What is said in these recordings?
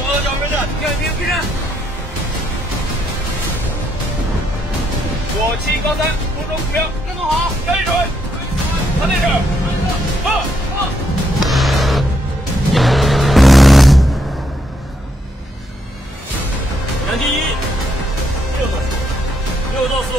我的小兄弟，亮剑！亮剑！火器高弹，空中补兵，动踪好，加油！看那边！放！放！两，第一，六四，六到四五，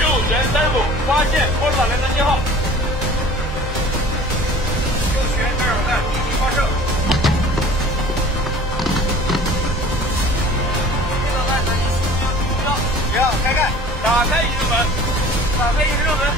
右旋三五，发现波士塔连的信号。打开移动门，打开移动热门，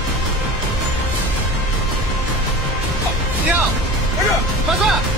停，开始，反帅。